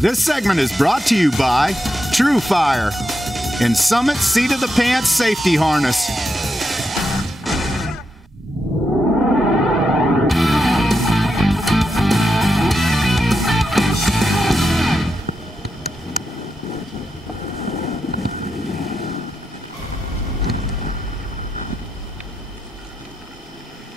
This segment is brought to you by Tru-Fire and Summit Seat of the Pants Safety Harness.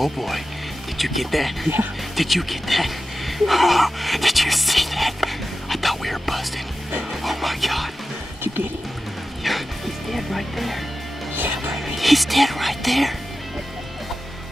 Oh boy, did you get that? Yeah. Did you get that? Oh, did you see that? I thought we were busting. Oh my God. Did you get him? Yeah. He's dead right there. Yeah, baby. He's dead right there.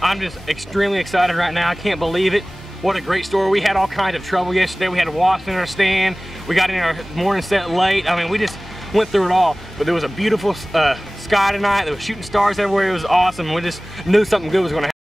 I'm just extremely excited right now. I can't believe it. What a great story. We had all kinds of trouble yesterday. We had wasps in our stand. We got in our morning set late. I mean, we just went through it all. But there was a beautiful uh, sky tonight. There was shooting stars everywhere. It was awesome. We just knew something good was going to happen.